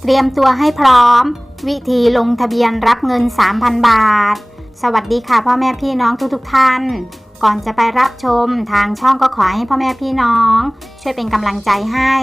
เตรียมตัวให้พร้อม วิธีลงทะเบียนรับเงิน 3,000 บาท สวัสดีค่ะพ่อแม่พี่น้องทุกๆทท่าน ก่อนจะไปรับชมทางช่องก็ขอให้พ่อแม่พี่น้อง ช่วยเป็นกำลังใจให้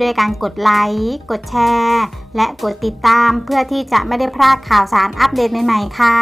ด้วยการกดไลค์กดแชร์ และกดติดตามเพื่อที่จะไม่ได้พลาดข่าวสารอัปเดตใหม่ๆ ค่ะ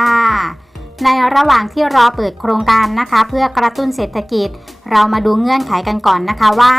ในระหว่างที่รอเปิดโครงการนะคะ เพื่อกระตุ้นเศรษฐกิจ เรามาดูเงื่อนไขกันก่อนนะคะว่า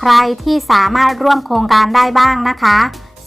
ใครที่สามารถร่วมโครงการได้บ้างนะคะ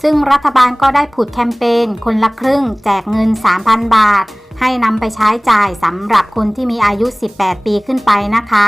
ซึ่งรัฐบาลก็ได้ผุดแคมเปญคนละครึ่ง แจกเงิน 3,000 บาท ให้นำไปใช้จ่ายสำหรับคนที่มีอายุ 18 ปีขึ้นไปนะคะ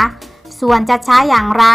ส่วนจะใช้อย่างไร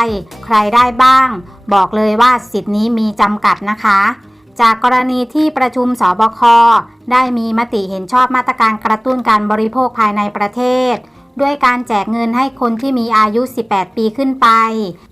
ใครได้บ้าง บอกเลยว่าสิทธินี้มีจำกัดนะคะ จากกรณีที่ประชุมสบคได้มีมติเห็นชอบมาตรการกระตุ้นการบริโภคภายในประเทศ ด้วยการแจกเงินให้คนที่มีอายุ 18 ปีขึ้นไป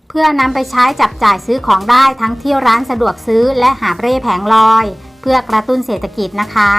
เพื่อนำไปใช้จับจ่ายซื้อของได้ทั้งที่ร้านสะดวกซื้อและหาเร่แผงลอย เพื่อกระตุ้นเศรษฐกิจนะคะ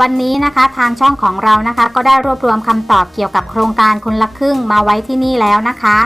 วันนี้นะคะทางช่องของเรานะคะ ก็ได้รวบรวมคำตอบเกี่ยวกับโครงการคนละครึ่งมาไว้ที่นี่แล้วนะคะ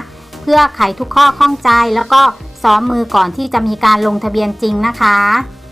เพื่อไขทุกข้อข้องใจแล้วก็ซ้อมมือก่อนที่จะมีการลงทะเบียนจริงนะคะ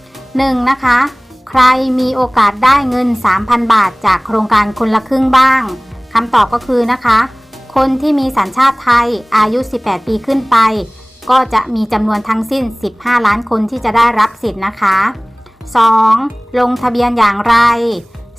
1. นะคะ ใครมีโอกาสได้เงิน 3,000 บาทจากโครงการคนละครึ่งบ้าง คำตอบก็คือนะคะ คนที่มีสัญชาติไทยอายุ 18 ปีขึ้นไป ก็จะมีจำนวนทั้งสิ้น 15 ล้านคนที่จะได้รับสิทธิ์นะคะ 2. ลงทะเบียนอย่างไร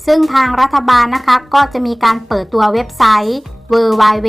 ซึ่งทางรัฐบาลนะคะก็จะมีการเปิดตัวเว็บไซต์ w w w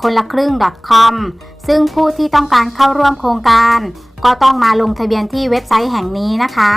คนละครึ่ง .com ซึ่งผู้ที่ต้องการเข้าร่วมโครงการ ก็ต้องมาลงทะเบียนที่เว็บไซต์แห่งนี้นะคะ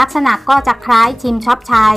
ลักษณะก็จะคล้ายชิมช็อปใช้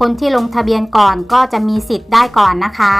คนที่ลงทะเบียนก่อนก็จะมีสิทธิ์ได้ก่อนนะคะ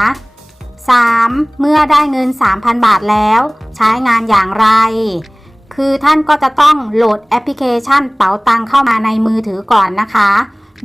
3. เมื่อได้เงิน 3,000 บาทแล้ว ใช้งานอย่างไร คือท่านก็จะต้องโหลดแอปพลิเคชันเป๋าตังเข้ามาในมือถือก่อนนะคะ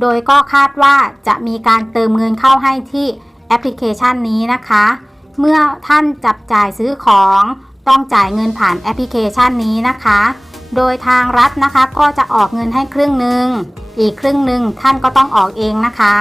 โดยก็คาดว่าจะมีการเติมเงินเข้าให้ที่แอปพลิเคชันนี้นะคะ เมื่อท่านจับจ่ายซื้อของ ต้องจ่ายเงินผ่านแอปพลิเคชันนี้นะคะ โดยทางรัฐนะคะก็จะออกเงินให้ครึ่งหนึ่ง อีกครึ่งหนึ่งท่านก็ต้องออกเองนะคะ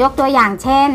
ยกตัวอย่างเช่น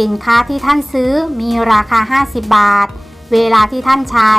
สินค้าที่ท่านซื้อมีราคา 50 บาท เวลาที่ท่านใช้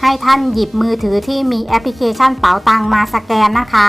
ให้ท่านหยิบมือถือที่มีแอปพลิเคชันเป๋าตังมาสแกนนะคะ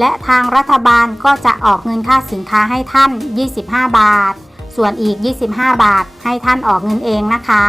และทางรัฐบาลก็จะออกเงินค่าสินค้าให้ท่าน 25 บาท ส่วนอีก 25 บาท ให้ท่านออกเงินเองนะคะ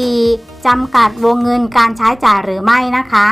4. จำกัดวงเงินการใช้จ่ายหรือไม่นะคะ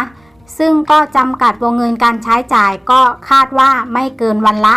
ซึ่งก็จำกัดวงเงินการใช้จ่ายก็คาดว่าไม่เกินวันละ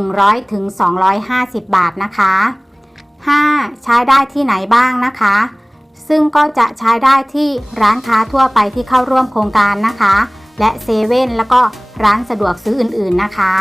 100ถึง250 บาทนะคะ 5. ใช้ได้ที่ไหนบ้างนะคะ ซึ่งก็จะใช้ได้ที่ร้านค้าทั่วไปที่เข้าร่วมโครงการนะคะ และเซเว่นแล้วก็ร้านสะดวกซื้ออื่นๆนะคะ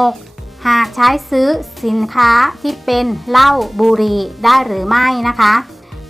6. หากใช้ซื้อสินค้าที่เป็นเหล้าบุหรี่ได้หรือไม่นะคะ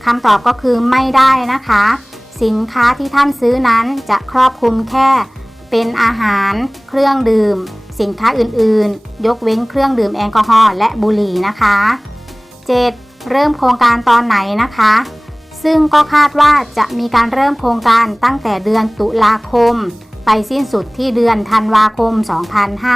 คำตอบก็คือไม่ได้นะคะ สินค้าที่ท่านซื้อนั้นจะครอบคลุมแค่ เป็นอาหาร เครื่องดื่ม สินค้าอื่นๆ ยกเว้นเครื่องดื่มแอลกอฮอล์และบุหรี่นะคะ 7. เริ่มโครงการตอนไหนนะคะ ซึ่งก็คาดว่าจะมีการเริ่มโครงการตั้งแต่เดือนตุลาคม ไปสิ้นสุดที่เดือนธันวาคม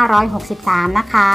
2563 นะคะ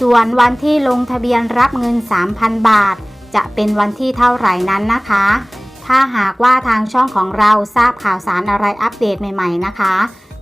ส่วนวันที่ลงทะเบียนรับเงิน 3,000 บาท จะเป็นวันที่เท่าไหร่นั้นนะคะ ถ้าหากว่าทางช่องของเราทราบข่าวสารอะไรอัปเดตใหม่ ๆ นะคะ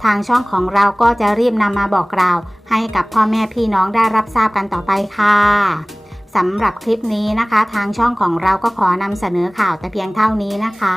ทางช่องของเราก็จะรีบนำมาบอกกล่าว ให้กับพ่อแม่พี่น้องได้รับทราบกันต่อไปค่ะสำหรับคลิปนี้นะคะ ทางช่องของเราก็ขอนำเสนอข่าวแต่เพียงเท่านี้นะคะ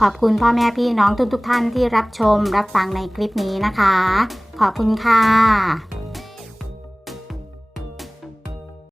ขอบคุณพ่อแม่พี่น้องทุกๆทท่านที่รับชมรับฟังในคลิปนี้นะคะ ขอบคุณค่ะ